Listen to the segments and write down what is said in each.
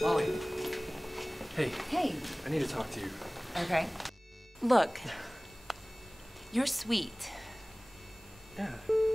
Molly. Hey, Hey. I need to talk to you. Okay. Look, you're sweet, Yeah.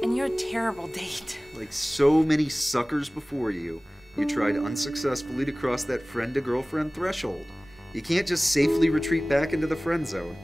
and you're a terrible date. Like so many suckers before you, you tried unsuccessfully to cross that friend to girlfriend threshold. You can't just safely retreat back into the friend zone.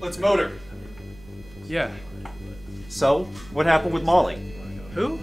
Let's motor. Yeah. So, what happened with Molly? Who?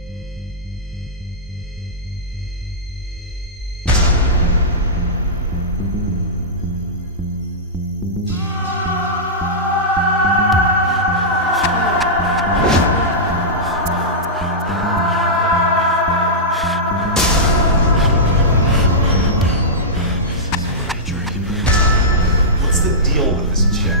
Deal with this chick?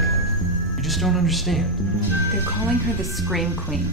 You just don't understand. They're calling her the Scream Queen.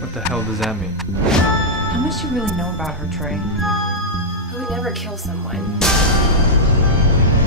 What the hell does that mean? How much do you really know about her, Trey? I would never kill someone.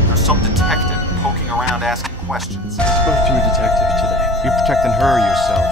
There's some detective poking around asking questions. I spoke to a detective today. You're protecting her or yourself.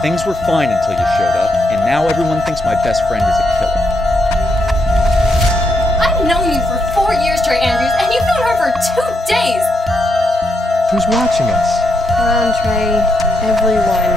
Things were fine until you showed up, and now everyone thinks my best friend is a killer. I've known you for four years, Trey Andrews, and you've known her for two days! Who's watching us? Come on, Trey. Everyone.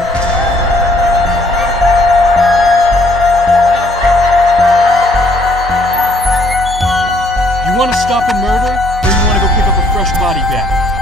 You want to stop a murder, or you want to go pick up a fresh body bag?